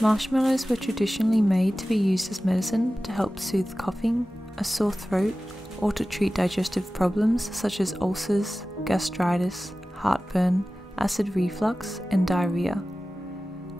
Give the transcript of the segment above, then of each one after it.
Marshmallows were traditionally made to be used as medicine to help soothe coughing, a sore throat, or to treat digestive problems such as ulcers, gastritis, heartburn, acid reflux, and diarrhea.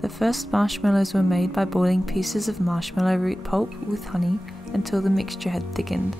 The first marshmallows were made by boiling pieces of marshmallow root pulp with honey until the mixture had thickened.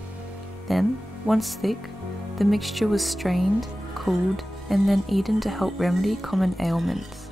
Then, once thick, the mixture was strained, cooled, and then eaten to help remedy common ailments.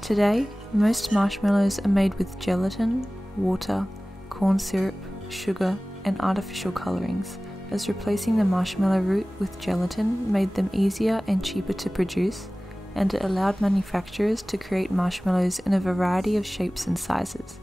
Today, most marshmallows are made with gelatin, water, corn syrup, sugar, and artificial colorings, as replacing the marshmallow root with gelatin made them easier and cheaper to produce, and it allowed manufacturers to create marshmallows in a variety of shapes and sizes.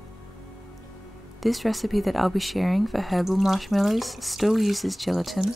This recipe that I'll be sharing for herbal marshmallows still uses gelatin,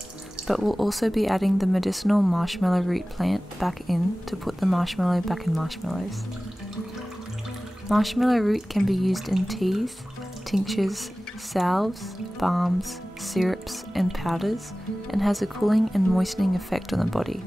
but we'll also be adding the medicinal marshmallow root plant back in to put the marshmallow back in marshmallows. Marshmallow root can be used in teas, tinctures, salves, balms, syrups, and powders, and has a cooling and moistening effect on the body.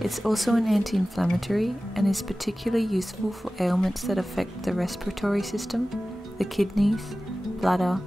It's also an anti inflammatory and is particularly useful for ailments that affect the respiratory system, the kidneys, bladder,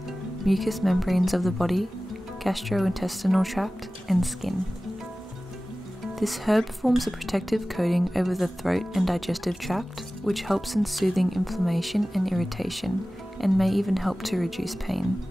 mucous membranes of the body, gastrointestinal tract, and skin. This herb forms a protective coating over the throat and digestive tract, which helps in soothing inflammation and irritation, and may even help to reduce pain.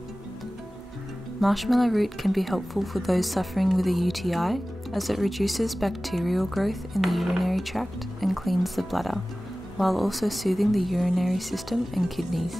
Marshmallow root can be helpful for those suffering with a UTI, as it reduces bacterial growth in the urinary tract and cleans the bladder, while also soothing the urinary system and kidneys.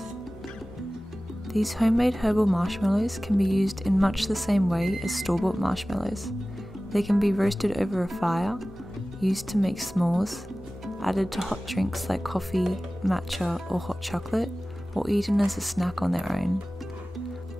These homemade herbal marshmallows can be used in much the same way as store bought marshmallows. They can be roasted over a fire, used to make s'mores, added to hot drinks like coffee, matcha, or hot chocolate, or eaten as a snack on their own.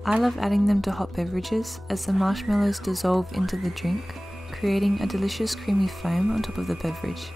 I love adding them to hot beverages as the marshmallows dissolve into the drink, creating a delicious creamy foam on top of the beverage.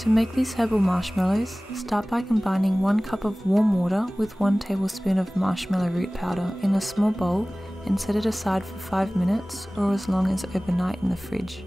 To make these herbal marshmallows, start by combining 1 cup of warm water with 1 tablespoon of marshmallow root powder in a small bowl and set it aside for 5 minutes or as long as overnight in the fridge.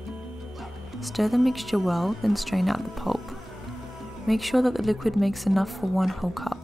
Stir the mixture well, then strain out the pulp. Make sure that the liquid makes enough for one whole cup.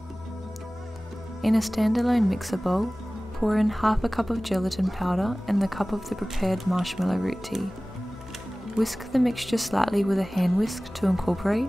In a standalone mixer bowl, pour in half a cup of gelatin powder and the cup of the prepared marshmallow root tea. Whisk the mixture slightly with a hand whisk to incorporate,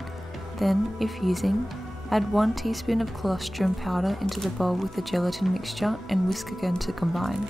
then, if using, add 1 teaspoon of colostrum powder into the bowl with the gelatin mixture and whisk again to combine.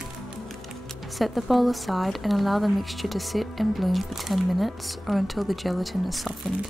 Set the bowl aside and allow the mixture to sit and bloom for 10 minutes or until the gelatin is softened.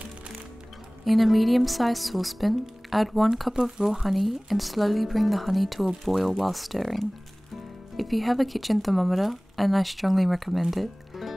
In a medium sized saucepan, add 1 cup of raw honey and slowly bring the honey to a boil while stirring. If you have a kitchen thermometer, and I strongly recommend it,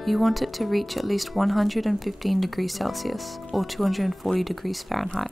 you want it to reach at least 115 degrees Celsius or 240 degrees Fahrenheit.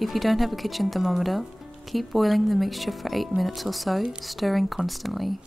If you don't have a kitchen thermometer, keep boiling the mixture for 8 minutes or so, stirring constantly.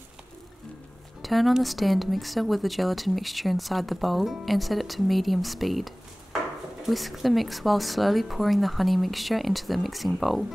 Turn on the stand mixer with the gelatin mixture inside the bowl and set it to medium speed. Whisk the mix while slowly pouring the honey mixture into the mixing bowl.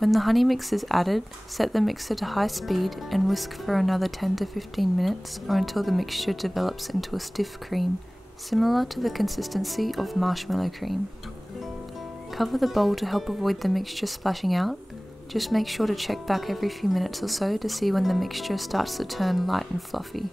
When the honey mix is added, set the mixer to high speed and whisk for another 10 to 15 minutes or until the mixture develops into a stiff cream, similar to the consistency of marshmallow cream. Cover the bowl to help avoid the mixture splashing out just make sure to check back every few minutes or so to see when the mixture starts to turn light and fluffy.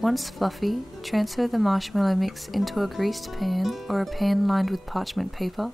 Once fluffy, transfer the marshmallow mix into a greased pan or a pan lined with parchment paper,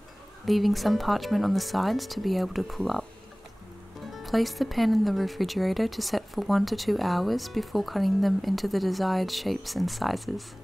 leaving some parchment on the sides to be able to pull up. Place the pan in the refrigerator to set for 1 to 2 hours before cutting them into the desired shapes and sizes.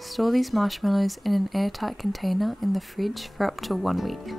Store these marshmallows in an airtight container in the fridge for up to one week.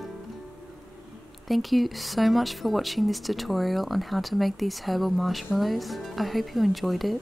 Thank you so much for watching this tutorial on how to make these herbal marshmallows. I hope you enjoyed it.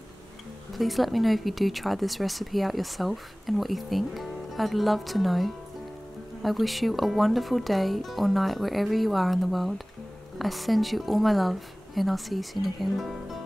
Please let me know if you do try this recipe out yourself and what you think. I'd love to know. I wish you a wonderful day or night wherever you are in the world. I send you all my love and I'll see you soon again.